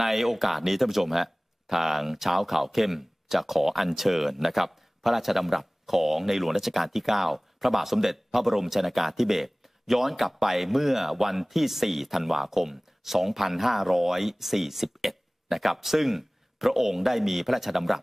ในโอกาสนี้ท่านผู้ชมฮะทางเช้าข่าวเข้มจะขออัญเชิญนะครับ พระราชดำรัสของในหลวงรัชกาลที่ 9 พระบาทสมเด็จพระบรมชนากาธิเบศรย้อนกลับไปเมื่อวันที่ 4 ธันวาคม 2541 นะครับ ซึ่งพระองค์ได้มีพระราชดำรัส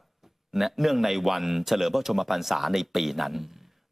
เนื่องในวันเฉลิมพระชนมพรรษาในปีนั้น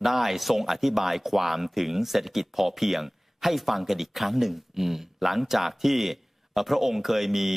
ได้ทรงอธิบายความถึงเศรษฐกิจพอเพียงให้ฟังกันอีกครั้งหนึ่ง หลังจากที่พระองค์เคยมี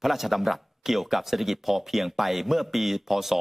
พระราชดำรัสเกี่ยวกับเศรษฐกิจพอเพียงไปเมื่อปีพศ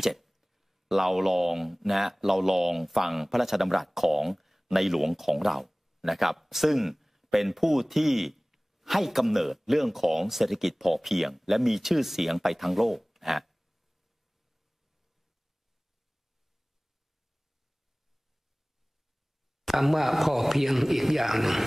2517 เราลองนะเราลองฟังพระราชดำรัสของในหลวงของเรานะครับ ซึ่งเป็นผู้ที่ให้กำเนิดเรื่องของเศรษฐกิจพอเพียง และมีชื่อเสียงไปทั้งโลกนะฮะคำว่าพอเพียงอีกอย่างหนึ่ง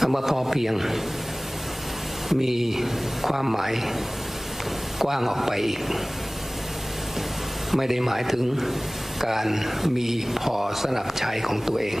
คำว่าพอเพียง มีความหมายกว้างออกไปอีก ไม่ได้หมายถึงการมีพอสนับใช้ของตัวเอง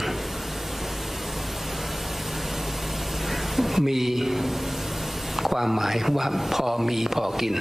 มีความหมายว่าพอมีพอกิน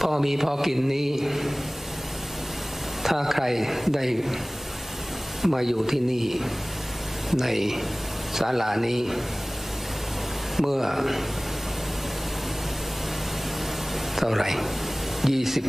พอมีพอกินนี้ ถ้าใครได้มาอยู่ที่นี่ใน ศาลานี้ เมื่อ เท่าไหร่ยี่สิบ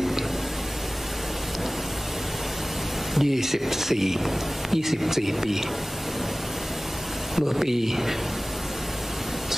ยี่สิบสี่ยี่สิบสี่ปี เมื่อปี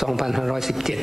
สองพันห้าร้อยสิบเจ็ด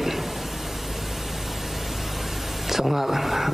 สองพัน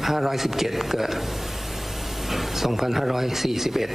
ห้าร้อยสิบเจ็ดเกิดสองพันห้าร้อยสี่สิบเอ็ด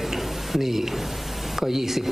นี่ก็ยี่สิบ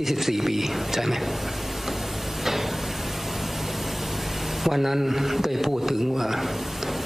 สิบยี่สิบสี่ปี ใช่ไหมวันนั้นได้พูดถึงว่า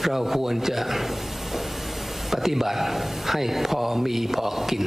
เราควรจะปฏิบัติให้พอมีพอกิน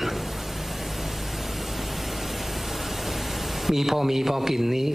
มีพอมีพอกินนี้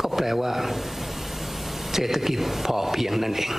ก็แปลว่า เศรษฐกิจพอเพียงนั่นเอง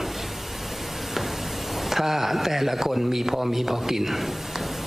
ถ้าแต่ละคนมีพอมีพอกิน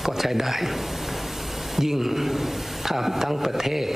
ก็ใช้ได้ ยิ่งถ้าทั้งประเทศ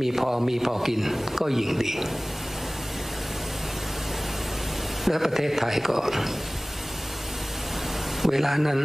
มีพอมีพอกินก็ยิ่งดี และประเทศไทยก็ เวลานั้น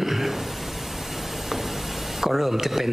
ก็เริ่มจะเป็น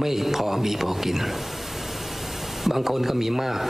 ไม่พอมีพอกิน บางคนก็มีมาก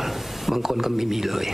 บางคนก็ไม่มีเลย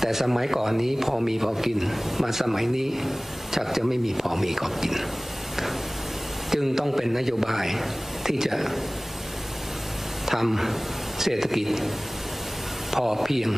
แต่สมัยก่อนนี้พอมีพอกิน มาสมัยนี้ชักจะไม่มีพอมีก็กิน จึงต้องเป็นนโยบายที่จะทำเศรษฐกิจ พอเพียง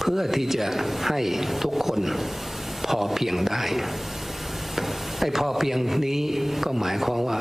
เพื่อที่จะให้ทุกคนพอเพียงได้ไอ้พอเพียงนี้ก็หมายความว่า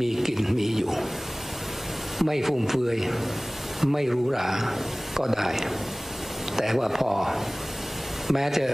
มีกินมีอยู่ ไม่ฟุ่มเฟือย ไม่รู้ราก็ได้ แต่ว่าพอ แม้จะ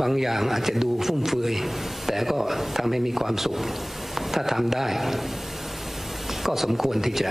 บางอย่างอาจจะดูฟุ่มเฟือย แต่ก็ทำให้มีความสุข ถ้าทำได้ ก็สมควรที่จะ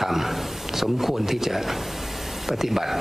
ทำสมควรที่จะปฏิบัติ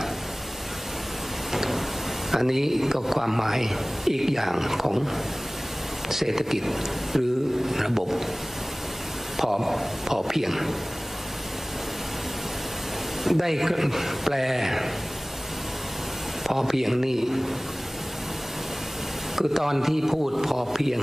อันนี้ก็ความหมายอีกอย่างของเศรษฐกิจหรือระบบพอพอเพียง ได้แปล พอเพียงนี่ คือตอนที่พูดพอเพียง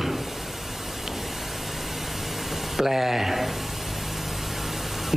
แปล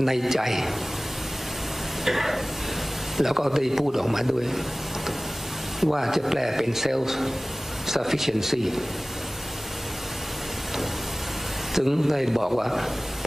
ในใจ แล้วก็ได้พูดออกมาด้วย ว่าจะแปลเป็น self sufficiency ถึงได้บอกว่า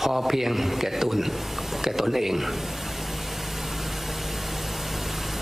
พอเพียงแก่ตนแก่ตนเอง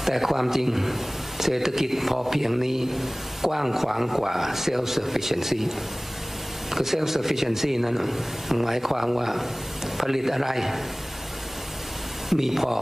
แต่ความจริง เศรษฐกิจพอเพียงนี้กว้างขวางกว่า self sufficiency คือ self sufficiency นั้นหมายความว่าผลิตอะไร มีพอ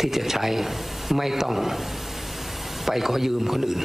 ที่จะใช้ไม่ต้องไปขอยืมคนอื่น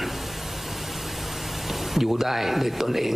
อยู่ได้ด้วยตนเอง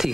ที่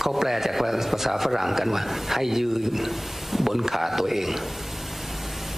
เขาแปลจากภาษาฝรั่งกันว่า ให้ยืนบนขาตัวเอง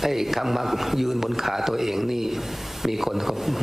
ไอ้คำว่ายืนบนขาตัวเองนี่ มีคน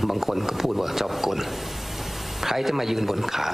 บางคนก็พูดว่าจอบกลใครจะมายืนบนขา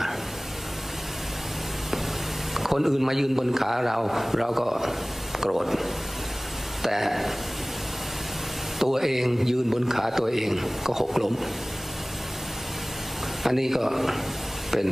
คนอื่นมายืนบนขาเรา เราก็โกรธ แต่ตัวเองยืนบนขาตัวเองก็หกล้ม อันนี้ก็เป็น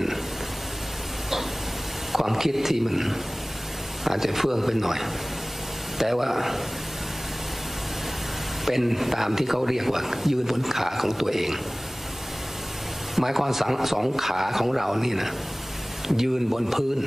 ความคิดที่มันอาจจะเฟื่องเป็นหน่อย แต่ว่า เป็นตามที่เขาเรียกว่า ยืนบนขาของตัวเอง หมายความสังสองขาของเรานี่นะยืนบนพื้น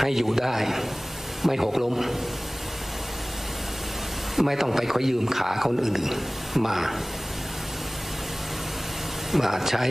ให้อยู่ได้ ไม่หกล้ม ไม่ต้องไปขอยืมขาคนอื่นมา มาใช้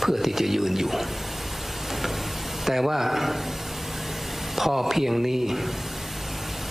เพื่อที่จะยืนอยู่ แต่ว่าพอเพียงนี้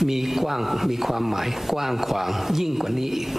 มีกว้างมีความหมายกว้างขวางยิ่งกว่านี้อีก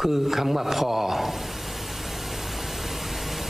คือคำว่าพอ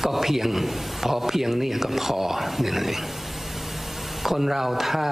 ก็เพียง พอเพียงนี่ก็พอเนี่ยนั่นเองคนเราถ้า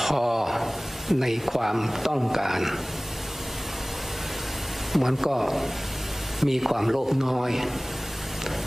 พอในความต้องการ มันก็มีความโลภน้อย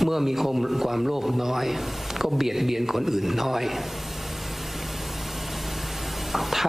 เมื่อมีความความโลภน้อย ก็เบียดเบียนคนอื่นน้อย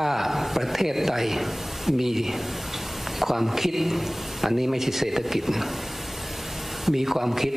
ถ้าประเทศใดมีความคิด อันนี้ไม่ใช่เศรษฐกิจ มีความคิด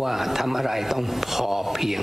ว่าทำอะไรต้องพอเพียง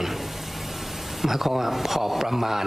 หมายความว่าพอประมาณ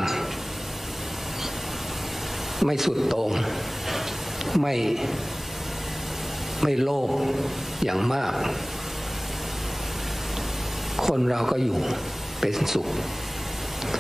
ไม่สุดต่งไม่ไม่โลภอย่างมาก คนเราก็อยู่เป็นสุข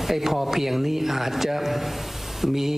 ไอ้พอเพียงนี้อาจจะ มี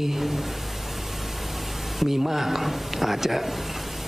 มีมาก อาจจะ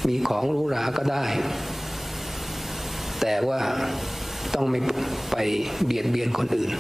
มีของรู้ราก็ได้ แต่ว่าต้องไม่ไปเบียดเบียนคนอื่น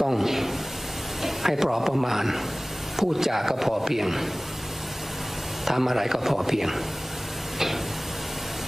ต้องให้พอประมาณ พูดจาก็พอเพียงทำอะไรก็พอเพียง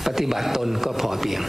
ปฏิบัติตนก็พอเพียง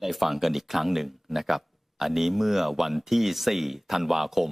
ได้ฟังกันอีกครั้งหนึ่งนะครับ อันนี้เมื่อวันที่ 4 ธันวาคม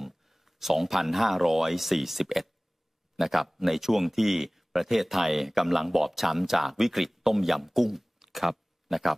2541 นะครับ ในช่วงที่ประเทศไทยกำลังบอบช้ำจากวิกฤตต้มยำกุ้งครับนะครับ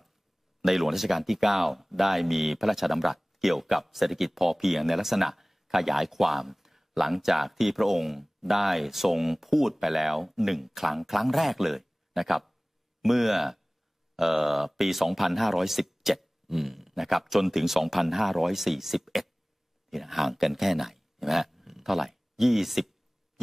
ในหลวงรัชกาลที่ 9 ได้มีพระราชดำรัสเกี่ยวกับเศรษฐกิจพอเพียงในลักษณะขยายความ หลังจากที่พระองค์ได้ทรงพูดไปแล้วหนึ่งครั้งครั้งแรกเลยนะครับ เมื่อเออปี 2517อืม นะครับจนถึง 2,541นี่นะห่างกันแค่ไหนใช่ไหมฮะเท่าไหร่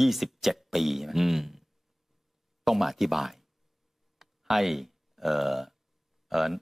20 27 ปีใช่ไหมอืมต้องมาอธิบาย ให้เอ่อเอ่อ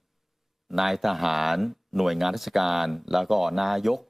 นายทหารหน่วยงานราชการ แล้วก็นายก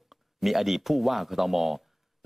มีอดีตผู้ว่ากทม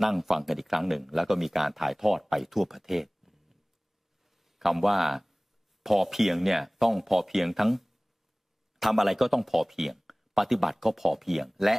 นั่งฟังกันอีกครั้งหนึ่ง แล้วก็มีการถ่ายทอดไปทั่วประเทศคำว่าพอเพียงเนี่ยต้องพอเพียงทั้ง ทำอะไรก็ต้องพอเพียง ปฏิบัติก็พอเพียง และ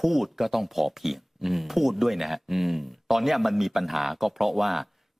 พูดก็ต้องพอเพียงอืมพูดด้วยนะฮะอืมตอนเนี้ยมันมีปัญหาก็เพราะว่า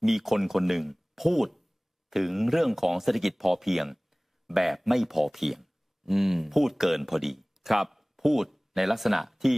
มีคนคนหนึ่งพูดถึงเรื่องของเศรษฐกิจพอเพียง แบบไม่พอเพียงอืมพูดเกินพอดีครับ พูดในลักษณะที่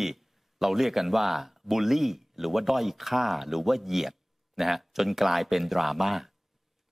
เราเรียกกันว่าบูลลี่ หรือว่าด้อยค่าหรือว่าเหยียดนะฮะจนกลายเป็นดราม่า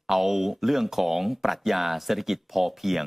เอาเรื่องของปรัชญาเศรษฐกิจพอเพียง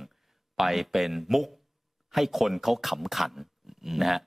ไปเป็นมุก ให้คนเขาขำขันอืมนะฮะ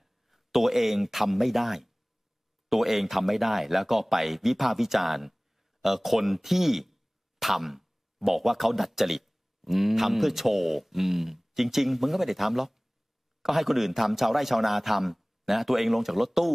ตัวเองทำไม่ได้ ตัวเองทำไม่ได้ แล้วก็ไปวิพากษ์วิจารณ์เอ่อคนที่ทำบอกว่าเขาดัดจริตอืมทำเพื่อโชว์อืมจริง ๆ มึงก็ไม่ได้ทำหรอกก็ให้คนอื่นทำชาวไร่ชาวนาทำนะตัวเองลงจากรถตู้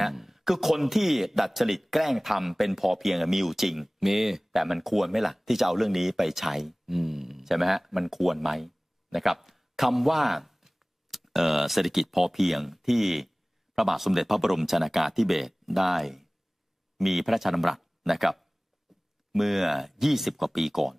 นะอืมคือคนที่ดัดจริตแกล้งทำเป็นพอเพียงอะมีอยู่จริงมีแต่มันควรไหมล่ะ ที่จะเอาเรื่องนี้ไปใช้อืมใช่ไหมฮะมันควรไหมนะครับคำว่า เศรษฐกิจพอเพียงที่พระบาทสมเด็จพระบรมชนากาธิเบศรได้มีพระราชดำรัสนะครับ เมื่อ 20 กว่าปีก่อน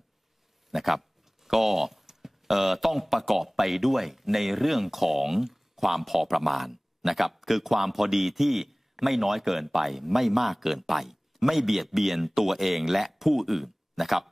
นะครับ ก็ต้องประกอบไปด้วยในเรื่องของความพอประมาณนะครับ คือความพอดีที่ไม่น้อยเกินไป ไม่มากเกินไป ไม่เบียดเบียนตัวเองและผู้อื่นนะครับ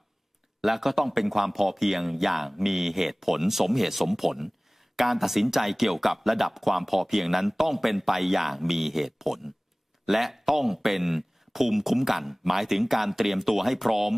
และก็ต้องเป็นความพอเพียงอย่างมีเหตุผลสมเหตุสมผล การตัดสินใจเกี่ยวกับระดับความพอเพียงนั้นต้องเป็นไปอย่างมีเหตุผล และต้องเป็นภูมิคุ้มกัน หมายถึงการเตรียมตัวให้พร้อม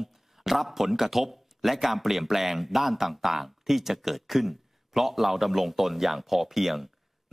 รับผลกระทบและการเปลี่ยนแปลงด้านต่างๆ ที่จะเกิดขึ้นพเพราะเราดำรงตนอย่างพอเพียง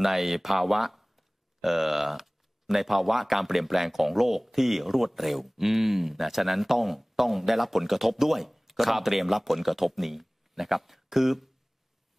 ในภาวะเอ่อในภาวะการเปลี่ยนแปลงของโลกที่รวดเร็วอืมนะฉะนั้นต้องต้องได้รับผลกระทบด้วย ก็ต้อครังบเตรียมรับผลกระทบนี้นะครับ คือ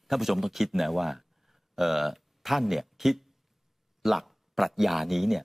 ท่านผู้ชมต้องคิดนะว่าเอ่อท่านเนี่ยคิดหลักปรัชญานี้เนี่ย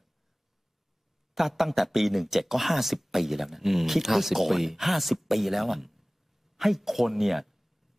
ถ้าตั้งแต่ปีหนึ่งเจ็ดก็ห้าสิบปีแล้วนะอืมคิดให้ก่อ50ปีนห้าสิบปีแล้วอะให้คนเนี่ย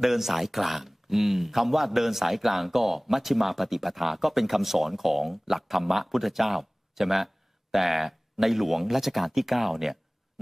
เดินสายกลางอืมคำว่าเดินสายกลางก็มัชฌิมาปฏิปทาก็เป็นคำสอนของหลักธรรมะพุทธเจ้าใช่ไหมแต่ในหลวงรัชกาลที่9เนี่ย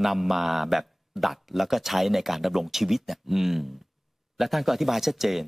นำมาแบบดัดแล้วก็ใช้ในการดำรงชีวิตเนี่ยอืมและท่านก็อธิบายชัดเจน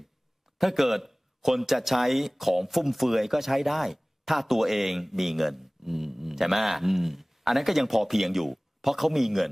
ถ้าเกิดคนจะใช้ของฟุ่มเฟือยก็ใช้ได้ ถ้าตัวเองมีเงินอืมอืมใช่ไหมอืมอันนั้นก็ยังพอเพียงอยู่ เพราะเขามีเงิน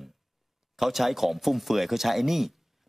เขาใช้ของฟุ่มเฟือยเขาใช้ไอ้นี่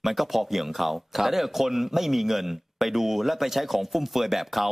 มันก็พอเพียงของเขาครับแต่ถ้าเกิดคนไม่มีเงินไปดูและไปใช้ของฟุ่มเฟือยแบบเขา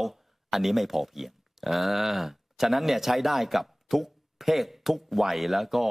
อันนี้ไม่พอเพียงอ่าฉะนั้นเนี่ยใช้ได้กับทุกเพศทุกวัยแล้วก็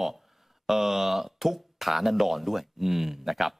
เอ่อทุกฐานันดรด้วยอืมนะครับ